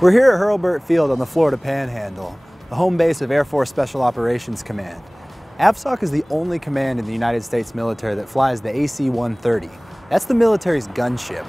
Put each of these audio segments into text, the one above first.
We're here at Hurlburt Field on the Florida Panhandle, the home base of Air Force Special Operations Command. AFSOC is the only command in the United States military that flies the AC-130. That's the military's gunship.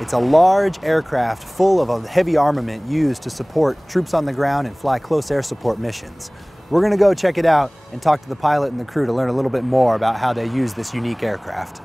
It's a large aircraft full of heavy armament used to support troops on the ground and fly close air support missions. We're gonna go check it out and talk to the pilot and the crew to learn a little bit more about how they use this unique aircraft.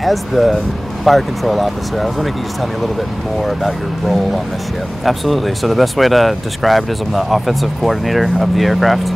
As the fire control officer, I was wondering if you could just tell me a little bit more about your role on this ship. Absolutely. So the best way to describe it is I'm the offensive coordinator of the aircraft.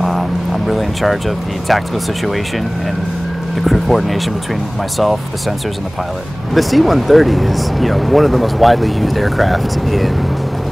Um, I'm really in charge of the tactical situation and the crew coordination between myself, the sensors, and the pilot. The C-130 is, you know, one of the most widely used aircraft in,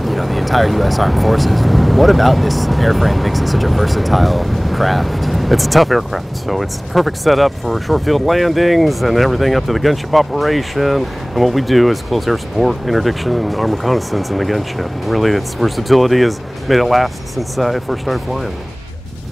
you know, the entire U.S. Armed Forces. What about this airframe makes it such a versatile craft? It's a tough aircraft, so it's perfect setup for short field landings and everything up to the gunship operation. And what we do is close air support, interdiction, and armor reconnaissance in the gunship. Really, its versatility has made it last since uh, I first started flying.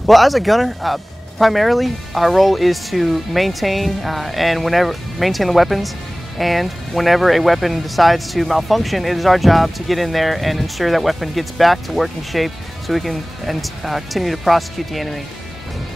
Well, as a gunner, uh, primarily our role is to maintain uh, and whenever maintain the weapons. And whenever a weapon decides to malfunction, it is our job to get in there and ensure that weapon gets back to working shape so we can and, uh, continue to prosecute the enemy.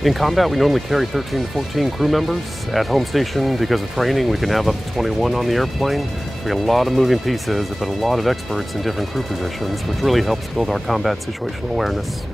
In combat, we normally carry 13 to 14 crew members. At home station, because of training, we can have up to 21 on the airplane. We got a lot of moving pieces, but a lot of experts in different crew positions, which really helps build our combat situational awareness.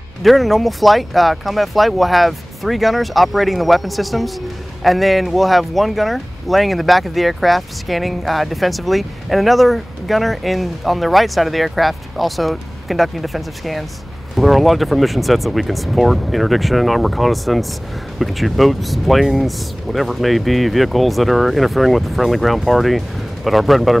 During a normal flight, uh, combat flight, we'll have three gunners operating the weapon systems, and then we'll have one gunner laying in the back of the aircraft scanning uh, defensively, and another gunner in on the right side of the aircraft also conducting defensive scans. There are a lot of different mission sets that we can support, interdiction, armed reconnaissance, we can shoot boats, planes, whatever it may be, vehicles that are interfering with the friendly ground party. But our bread and butter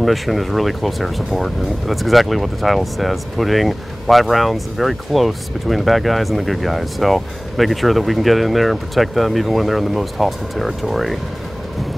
mission is really close air support, and that's exactly what the title says, putting live rounds very close between the bad guys and the good guys. So making sure that we can get in there and protect them even when they're in the most hostile territory.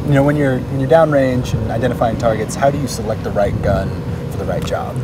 You know, when you're when you're downrange and identifying targets, how do you select the right gun for the right job?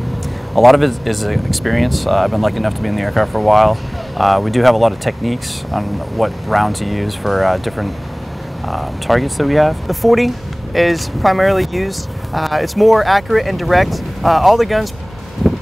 A lot of it is experience. Uh, I've been lucky enough to be in the aircraft for a while. Uh, we do have a lot of techniques on what round to use for uh, different um, targets that we have. The 40 is primarily used. Uh, it's more accurate and direct. Uh, all the guns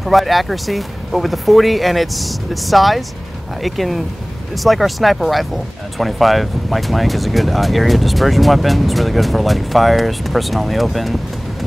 provide accuracy, but with the 40 and its, its size, uh, it can it's like our sniper rifle. A 25 Mike Mike is a good area dispersion weapon. It's really good for lighting fires, person on the open,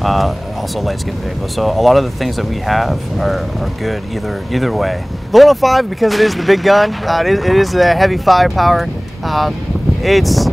uh, also light skin vehicles. So a lot of the things that we have are, are good either either way. The 105, because it is the big gun, uh, it, is, it is the heavy firepower. Um, it's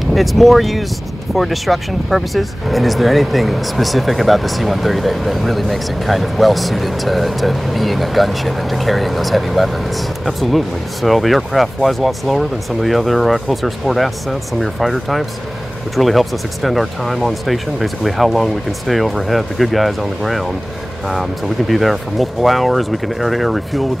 it's more used for destruction purposes. And is there anything specific about the C-130 that, that really makes it kind of well suited to, to being a gunship and to carrying those heavy weapons? Absolutely. So the aircraft flies a lot slower than some of the other uh, close air support assets, some of your fighter types which really helps us extend our time on station, basically how long we can stay overhead the good guys on the ground. Um, so we can be there for multiple hours. We can air-to-air -air refuel with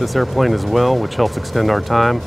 this airplane as well, which helps extend our time.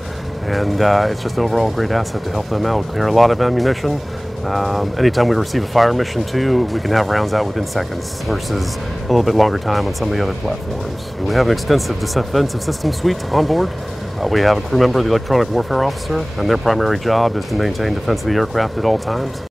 And uh, it's just an overall great asset to help them out. We clear a lot of ammunition. Um, anytime we receive a fire mission too, we can have rounds out within seconds versus a little bit longer time on some of the other platforms. We have an extensive defensive system suite on board. Uh, we have a crew member, the electronic warfare officer, and their primary job is to maintain defense of the aircraft at all times.